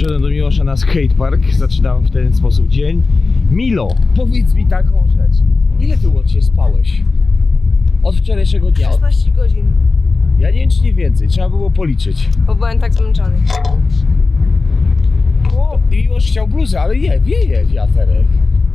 Przyszedłem do Miłosza na skatepark, zaczynałem w ten sposób dzień. Milo, powiedz mi taką rzecz. Ile ty łącznie spałeś? Od wczorajszego dnia. Od... 16 godzin, Ja nie wiem czy nie więcej, trzeba było policzyć. bo byłem tak zmęczony. I Miłosz chciał bluzę, ale je, wieje wiaterek.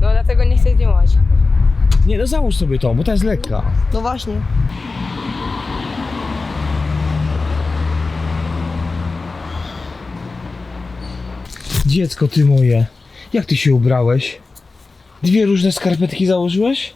No dlatego nie chcę zdjąć. Nie no załóż sobie tą, bo ta jest lekka. No właśnie. Dziecko ty moje, jak ty się ubrałeś? Dwie różne skarpetki założyłeś?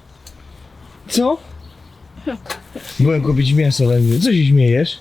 Co? Byłem kupić mięso, ale co się śmiejesz?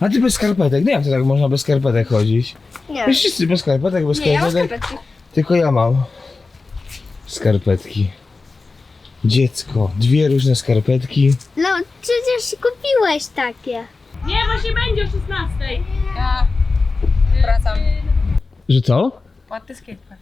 A ty bez skarpetek? No jak to tak można bez skarpetek chodzić? Nie. Wiesz, wszyscy bez skarpetek, bez Nie, ja mam skarpetek. skarpetki. Tylko ja mam skarpetki. Dziecko, dwie różne skarpetki. No przecież kupiłeś takie. Nie, właśnie będzie o 16. Ja wracam. Że co? Ładny skatepark.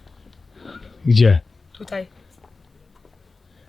Gdzie? Tutaj.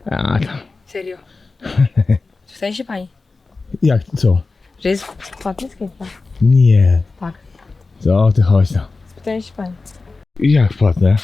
A tam. Serio. Spytaj się pani, Jak, co? że jest ładny skatepark. Nie. Tak. Co ty chodź tam. Spytaj się pani. Jak płatne?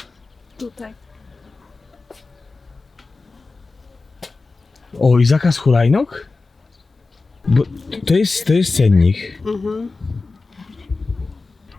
Tutaj. O, i zakaz hulajnóg? Bo to jest, to jest cennik.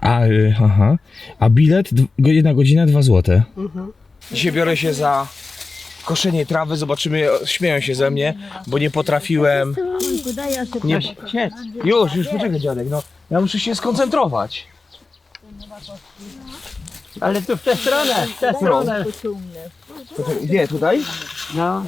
A, y, aha. A bilet, go- jedna godzina, dwa złote. Dzisiaj biorę się za koszenie trawy, zobaczymy, śmieją się ze mnie, bo nie potrafiłem... Nie, już, już, poczekaj dziadek, no. Ja muszę się skoncentrować. Ale tu w tę stronę, w tę stronę. Poczekaj, gdzie, tutaj? No.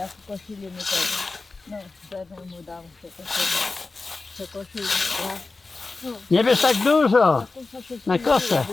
Nie wiesz tak dużo na kosę,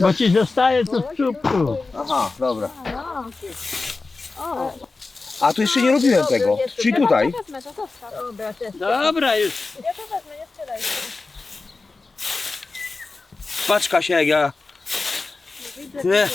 bo ci zostaje tu w czubku. Aha, dobra. A tu jeszcze nie robiłem tego, czyli tutaj. Dobra już. Patrz Kasia, jak ja... Nie.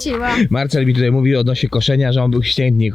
Ciła. Marcel mi tutaj mówi odnośnie koszenia, że on by chętnie,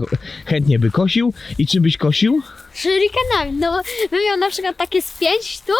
chętnie by kosił. I czym byś kosił? Shurikenami. No bym miał na przykład takie z pięć tu.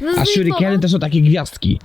bym A shurikeny to są takie gwiazdki.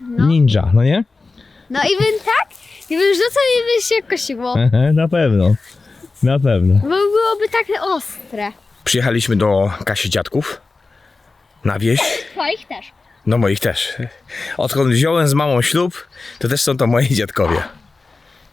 No. Ninja, no nie? No i bym tak, i bym rzucał i by się kosiło. Na pewno. Na pewno. Bo byłoby takie ostre. Przyjechaliśmy do Kasi Dziadków. Na wieś. Twoich też. No moich też. Odkąd wziąłem z mamą ślub, to też są to moi dziadkowie.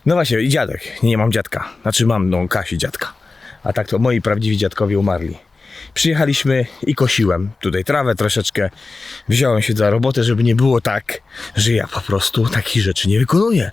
No właśnie, i dziadek. Nie mam dziadka. Znaczy mam, no, Kasi dziadka. A tak to moi prawdziwi dziadkowie umarli. Przyjechaliśmy i kosiłem tutaj trawę troszeczkę. Wziąłem się za robotę, żeby nie było tak, że ja po prostu takich rzeczy nie wykonuję.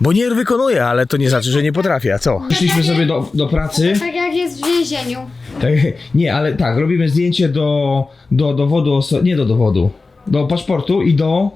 Bo nie wykonuję, ale to nie znaczy, że nie potrafię. A co? Przyszliśmy sobie do, do pracy. Tak jak jest w więzieniu. Tak, nie, ale tak, robimy zdjęcie do, do dowodu, oso- nie do dowodu, do paszportu i do,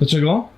do czego?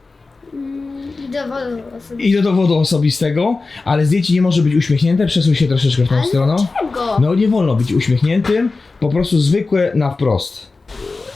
I dowodu osoby. I do dowodu osobistego, ale zdjęcie nie może być uśmiechnięte, przesuń się troszeczkę w tą stronę. Czego? No nie wolno być uśmiechniętym, po prostu zwykłe na wprost.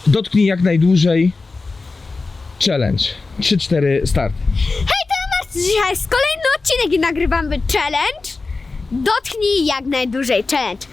Dotknij jak najdłużej. Challenge. 3-4 start. Dzisiaj jest kolejny odcinek i nagrywamy challenge. Dotknij jak najdłużej challenge.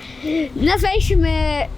Nazwaliśmy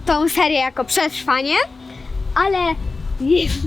tą serię jako przetrwanie, ale jest,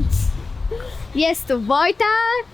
jest tu Wojtak.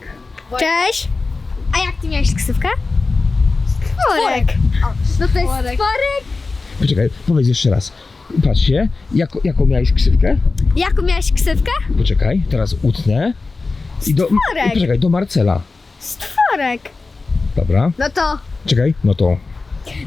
Cześć. A jak ty miałeś ksywkę? Stworek. No to jest stworek. Poczekaj, powiedz jeszcze raz. Patrzcie, jako, jaką miałeś ksywkę? Jaką miałeś ksywkę? Poczekaj, teraz utnę. I do, Stworek. i poczekaj, do Marcela. Stworek. Dobra, No to, czekaj, no to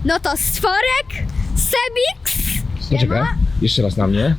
no to stworek, Sebix, Poczekaj, jeszcze raz na mnie.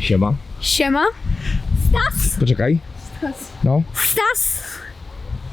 Siema. siema, Stas, Poczekaj. No, Stas,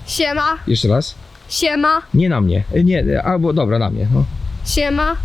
siema, jeszcze raz. siema, Nie na mnie. E, Nie, e, albo dobra, na mnie. No. siema,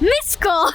Mycko!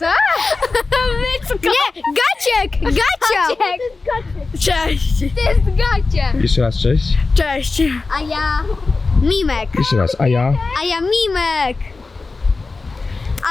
Co? Mycko! Nie, Gaciek! Gacia! Cześć! To jest Gacie! Jeszcze raz, cześć. Cześć! A ja... Mimek! Jeszcze raz, a ja. A ja Mimek!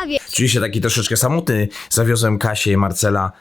A wie... Czuję się taki troszeczkę samotny. Zawiozłem Kasię i Marcela.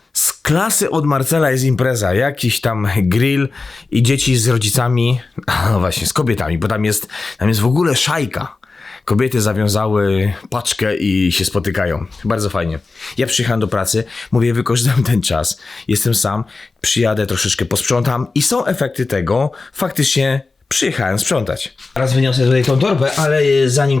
Z klasy od Marcela jest impreza. Jakiś tam grill i dzieci z rodzicami. A, No właśnie, z kobietami, bo tam jest, tam jest w ogóle szajka. Kobiety zawiązały paczkę i się spotykają. Bardzo fajnie. Ja przyjechałem do pracy, mówię, wykorzystam ten czas. Jestem sam, przyjadę, troszeczkę posprzątam i są efekty tego. Faktycznie przyjechałem sprzątać. Teraz wyniosę tutaj tą torbę, ale e, zanim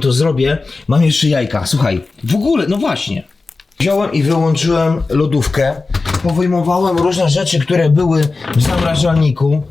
to zrobię, mam jeszcze jajka. Słuchaj, w ogóle, no właśnie. Wziąłem i wyłączyłem lodówkę. Powyjmowałem różne rzeczy, które były w zamrażalniku.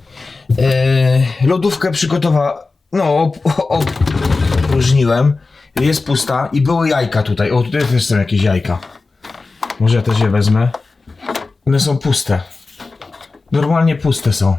E, lodówkę przygotowałem. No, op- op- opróżniłem. Jest pusta i były jajka tutaj. O, tutaj też są jakieś jajka. Może ja też je wezmę. One są puste. Normalnie puste są.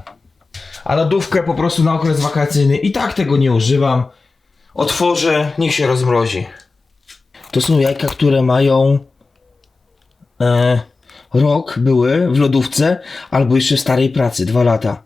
A lodówkę po prostu na okres wakacyjny i tak tego nie używam. Otworzę, niech się rozmrozi. To są jajka, które mają e, rok były w lodówce albo jeszcze starej pracy, dwa lata.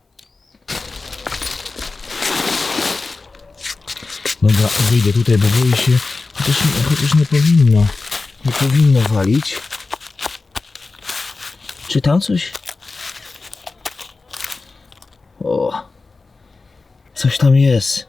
Dobra, wyjdę tutaj, bo boję się, chociaż, chociaż nie powinno, nie powinno walić. Czy tam coś? Coś tam jest.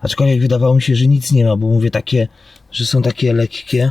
Aczkolwiek wydawało mi się, że nic nie ma, bo mówię takie, że są takie lekkie.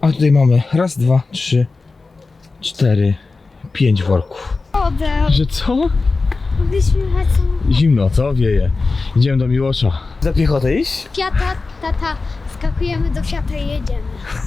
A tutaj mamy raz, dwa, trzy, cztery, pięć worków. Wodę. Że co? Mogliśmy jechać samochodem. Zimno, co? Wieje. Idziemy do Miłosza. Za piechotę iść? Fiata, tata, skakujemy do Fiata i jedziemy.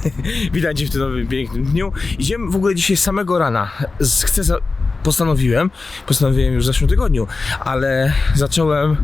Witam Cię w tym nowym, pięknym dniu. Idziemy w ogóle dzisiaj z samego rana. Z, chcę za... Postanowiłem, postanowiłem już w zeszłym tygodniu, ale zacząłem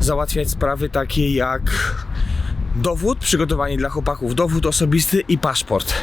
załatwiać sprawy takie jak dowód, przygotowanie dla chłopaków, dowód osobisty i paszport.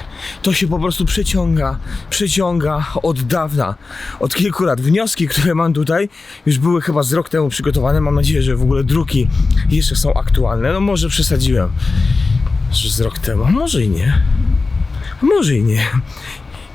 To się po prostu przeciąga, przeciąga od dawna, od kilku lat. Wnioski, które mam tutaj, już były chyba z rok temu przygotowane. Mam nadzieję, że w ogóle druki jeszcze są aktualne. No może przesadziłem, że z rok temu, może i nie. Może i nie.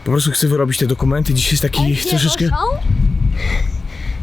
Po prostu chcę wyrobić te dokumenty. Dzisiaj jest taki Gdzie troszeczkę.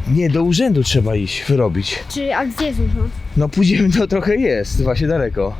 Nie, do urzędu trzeba iść, wyrobić. Czy, a gdzie jest urząd? No pójdziemy, to trochę jest, właśnie daleko.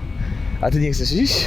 A ty nie chcesz iść?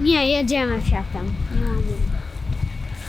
Nie, jedziemy Fiatem. Nie mamy.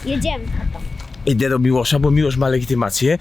Jedziemy Fiatem. Idę do Miłosza, bo Miłosz ma legitymację.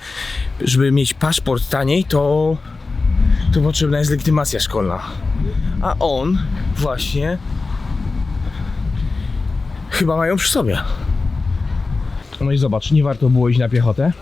Żeby mieć paszport taniej, to, to potrzebna jest legitymacja szkolna. A on właśnie chyba mają przy sobie. No i zobacz, nie warto było iść na piechotę.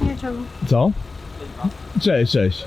Dlaczego? Co? Cześć, cześć.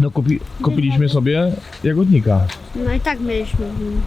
No kupi, kupiliśmy sobie jagodnika. No i tak mieliśmy w nim.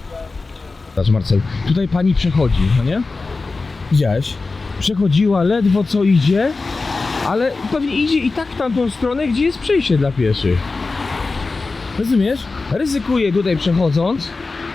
Zobacz Marcel, tutaj pani przechodzi, no nie? Widziałeś? Przechodziła ledwo co idzie, ale pewnie idzie i tak w tamtą stronę, gdzie jest przejście dla pieszych. Rozumiesz? Ryzykuje tutaj przechodząc.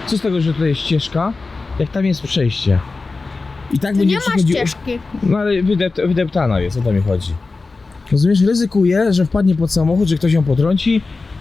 Co z tego, że tutaj jest ścieżka, jak tam jest przejście. I tak Tu będzie nie ma ścieżki. No ale wydept, wydeptana jest, o to mi chodzi. Rozumiesz? Ryzykuje, że wpadnie pod samochód, że ktoś ją potrąci,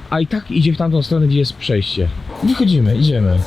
a i tak idzie w tamtą stronę, gdzie jest przejście. Wychodzimy, idziemy.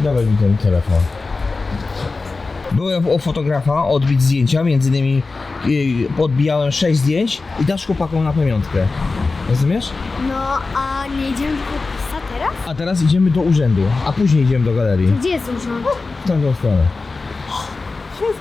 Dawaj mi ten telefon. Byłem u fotografa odbić zdjęcia, między innymi yy, podbijałem 6 zdjęć i dasz chłopakom na pamiątkę. Rozumiesz? No, a nie idziemy Pisa teraz? A teraz idziemy do urzędu, a później idziemy do galerii. Gdzie jest urząd? W tamtą stronę.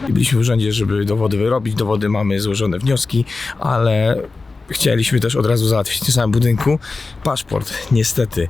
Byliśmy w urzędzie, żeby dowody wyrobić. Dowody mamy, złożone wnioski, ale chcieliśmy też od razu załatwić w tym samym budynku paszport. Niestety.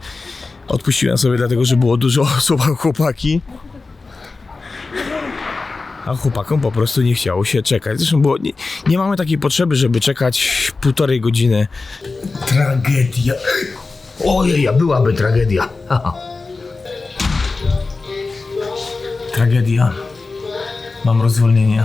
Odpuściłem sobie dlatego, że było dużo osób, a chłopaki. A chłopakom po prostu nie chciało się czekać. Zresztą było, nie, nie mamy takiej potrzeby, żeby czekać półtorej godziny. Tragedia. Ojej, byłaby tragedia. Haha. Tragedia. Mam rozwolnienie.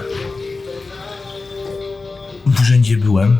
W urzędzie byłem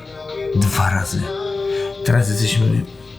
dwa razy. Teraz jesteśmy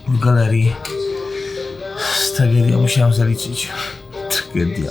w galerii. Tragedia musiałem zaliczyć. Tragedia.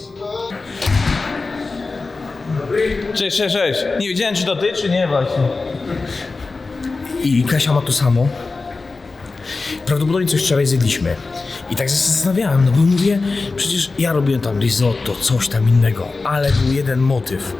Cześć, cześć, cześć. Nie wiedziałem, czy to ty, czy nie właśnie. I Kasia ma to samo. Prawdopodobnie coś wczoraj zjedliśmy. I tak się zastanawiałem, no bo mówię, przecież ja robiłem tam risotto, coś tam innego, ale był jeden motyw.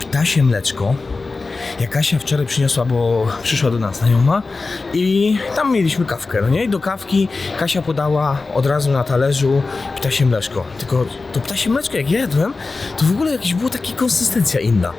Ptasie mleczko. Jak Kasia wczoraj przyniosła, bo przyszła do nas znajoma i tam mieliśmy kawkę, no nie? I do kawki Kasia podała od razu na talerzu ptasie mleczko. Tylko to ptasie mleczko jak jadłem, to w ogóle jakieś było taka konsystencja inna.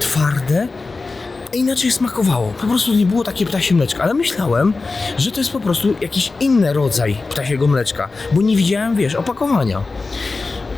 Twarde, inaczej smakowało. Po prostu nie było takie ptasie mleczka, ale myślałem, że to jest po prostu jakiś inny rodzaj ptasiego mleczka, bo nie widziałem, wiesz, opakowania.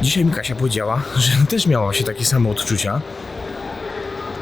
Dzisiaj mi Kasia powiedziała, że też miała się takie same odczucia.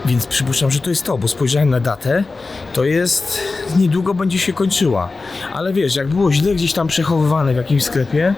Więc przypuszczam, że to jest to, bo spojrzałem na datę, to jest niedługo będzie się kończyła. Ale wiesz, jak było źle gdzieś tam przechowywane w jakimś sklepie,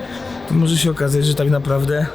to może się okazać, że tak naprawdę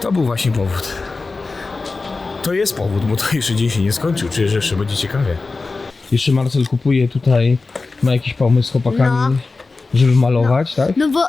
to był właśnie powód. To jest powód, bo to jeszcze dzień się nie skończył. Czuję, że jeszcze będzie ciekawie. Jeszcze Marcel kupuje tutaj, ma jakiś pomysł z chłopakami, żeby malować, tak? No bo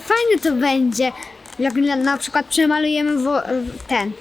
fajne to będzie, jak na, na przykład przemalujemy wo, ten,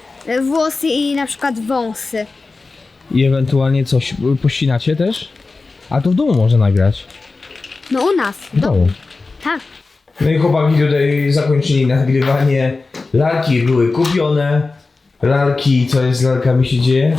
włosy i na przykład wąsy. I ewentualnie coś pościnacie też? A to w domu może nagrać. No u nas. W domu. Tak. No i chłopaki tutaj zakończyli nagrywanie. Lalki były kupione. Lalki, co jest z lalkami się dzieje?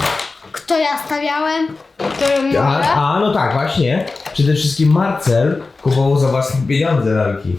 Kto ja stawiałem? Kto A, a no tak, właśnie. Przede wszystkim Marcel kupował za własne pieniądze lalki.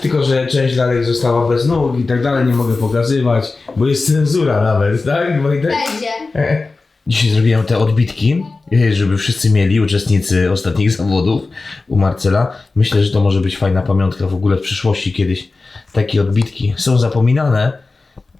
Tylko, że część lalek została bez nóg i tak dalej, nie mogę pokazywać, bo jest cenzura nawet, tak? Wojtek? Będzie. Dzisiaj zrobiłem te odbitki, e, żeby wszyscy mieli, uczestnicy ostatnich zawodów u Marcela. Myślę, że to może być fajna pamiątka w ogóle w przyszłości kiedyś. Takie odbitki są zapominane,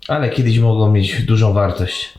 ale kiedyś mogą mieć dużą wartość.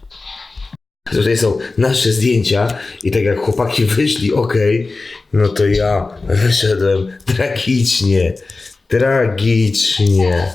Tutaj są nasze zdjęcia i tak jak chłopaki wyszli, ok, no to ja wyszedłem tragicznie, tragicznie.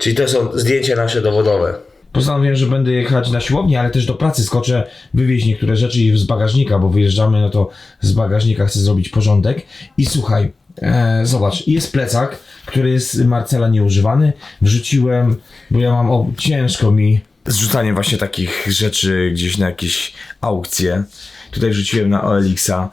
Czyli to są zdjęcia nasze dowodowe. Postanowiłem, że będę jechać na siłownię, ale też do pracy skoczę, wywieźć niektóre rzeczy z bagażnika, bo wyjeżdżamy, no to z bagażnika chcę zrobić porządek. I słuchaj, e, zobacz, jest plecak, który jest Marcela nieużywany. Wrzuciłem, bo ja mam o, ciężko mi zrzucanie właśnie takich rzeczy gdzieś na jakieś aukcje. Tutaj wrzuciłem na OLX-a.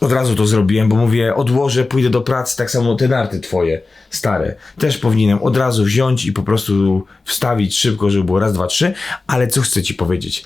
Od razu to zrobiłem, bo mówię, odłożę, pójdę do pracy, tak samo te narty twoje, stare. Też powinienem od razu wziąć i po prostu wstawić szybko, żeby było raz, dwa, trzy. Ale co chcę ci powiedzieć?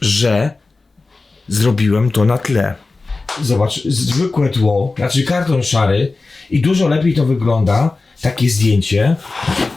Że zrobiłem to na tle. Zobacz, zwykłe tło, znaczy karton szary i dużo lepiej to wygląda, takie zdjęcie.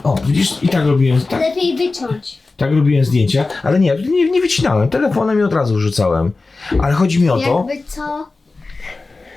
O, widzisz, i tak robiłem, tak, Lepiej wyciąć. tak robiłem zdjęcia, ale nie, nie, nie wycinałem, telefonem i od razu wrzucałem. Ale chodzi mi o to... Jakby co?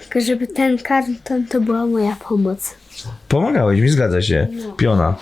Tylko żeby ten karton to była moja pomoc. Pomagałeś mi, zgadza się. Piona.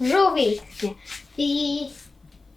Żółwik. Nie. Pi,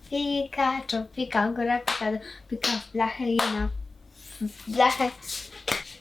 Pikachu, pika góra, pika, dół, pika w blachę i na w blachę.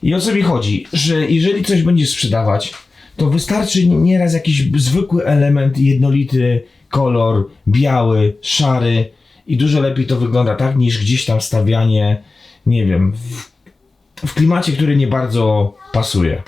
I o co mi chodzi? Że jeżeli coś będzie sprzedawać, to wystarczy nieraz jakiś zwykły element, jednolity kolor, biały, szary i dużo lepiej to wygląda tak niż gdzieś tam stawianie, nie wiem, w, w klimacie, który nie bardzo pasuje.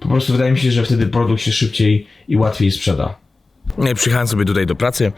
Po prostu wydaje mi się, że wtedy produkt się szybciej i łatwiej sprzeda. Przyjechałem sobie tutaj do pracy,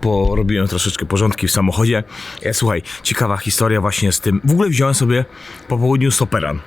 porobiłem troszeczkę porządki w samochodzie. E, słuchaj, ciekawa historia właśnie z tym. W ogóle wziąłem sobie po południu soperan.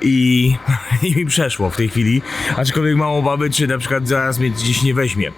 I, I mi przeszło w tej chwili, aczkolwiek mam obawy, czy na przykład zaraz mnie gdzieś nie weźmie.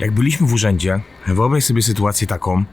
Jak byliśmy w urzędzie, wyobraź sobie sytuację taką,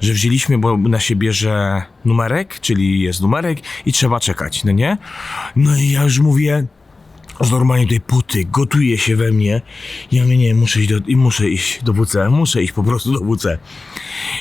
że wzięliśmy, na siebie bierze numerek, czyli jest numerek i trzeba czekać, no nie? No i ja już mówię, że normalnie tutaj puty, gotuje się we mnie. Ja mówię, nie, muszę iść do, i muszę iść do WC, muszę iść po prostu do WC.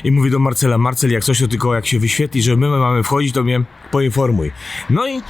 I mówię do Marcela, Marcel, jak coś to tylko jak się wyświetli, że my mamy wchodzić, to mnie poinformuj. No i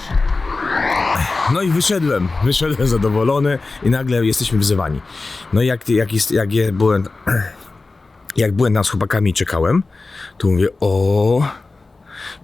no i wyszedłem, wyszedłem zadowolony i nagle jesteśmy wzywani. No i jak, jak, jest, jak je byłem, jak byłem tam z chłopakami i czekałem, to mówię, o,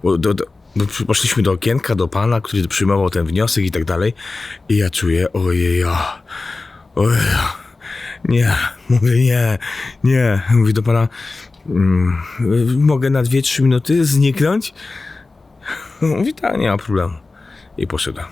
bo, do, do, poszliśmy do okienka, do pana, który przyjmował ten wniosek i tak dalej i ja czuję, ojej, ja, ojej, nie, mówię, nie, nie, mówię do pana, mm, mogę na 2-3 minuty zniknąć? Mówi, tak, nie ma problemu. I poszedłem.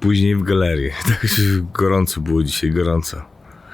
Później w galerię. Tak gorąco było dzisiaj, gorąco.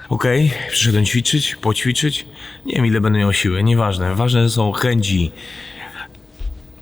Okej, przyszedłem ćwiczyć, poćwiczyć. Nie wiem ile będę miał siły, nieważne. Ważne są chęci.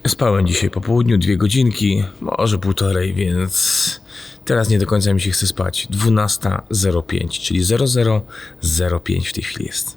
Spałem dzisiaj po południu, dwie godzinki, może półtorej, więc teraz nie do końca mi się chce spać. 12.05, czyli 00.05 w tej chwili jest.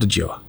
Do dzieła.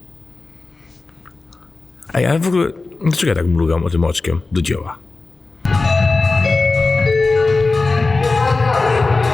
A ja w ogóle, dlaczego ja tak mrugam o tym oczkiem? Do dzieła.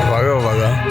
Uwaga, uwaga.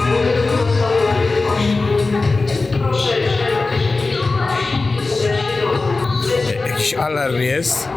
Jakiś alarm jest,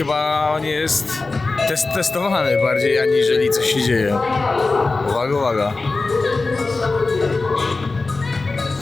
chyba on jest test, testowany bardziej aniżeli coś się dzieje. Uwaga, uwaga.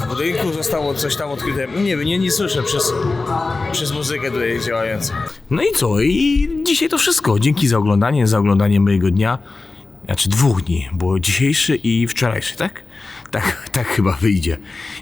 W budynku zostało coś tam odkryte. Nie wiem, nie, nie słyszę przez, przez muzykę tutaj działającą. No i co? I dzisiaj to wszystko. Dzięki za oglądanie, za oglądanie mojego dnia. Znaczy dwóch dni, bo dzisiejszy i wczorajszy, tak? Tak, tak chyba wyjdzie.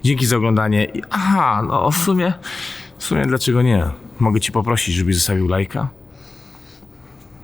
Dzięki za oglądanie. Aha, no w sumie, w sumie dlaczego nie? Mogę cię poprosić, żebyś zostawił lajka?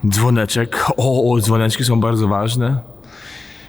Dzwoneczek. O, o, dzwoneczki są bardzo ważne.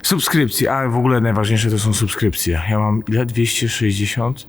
Subskrypcje, a w ogóle najważniejsze to są subskrypcje. Ja mam ile? 260?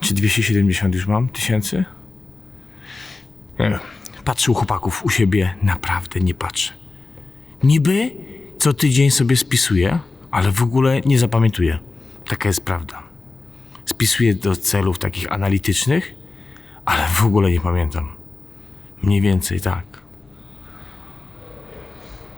Czy 270 już mam? Tysięcy? Nie wiem. Patrzę u chłopaków u siebie, naprawdę nie patrzę. Niby co tydzień sobie spisuję, ale w ogóle nie zapamiętuję. Taka jest prawda. Spisuję do celów takich analitycznych, ale w ogóle nie pamiętam. Mniej więcej tak.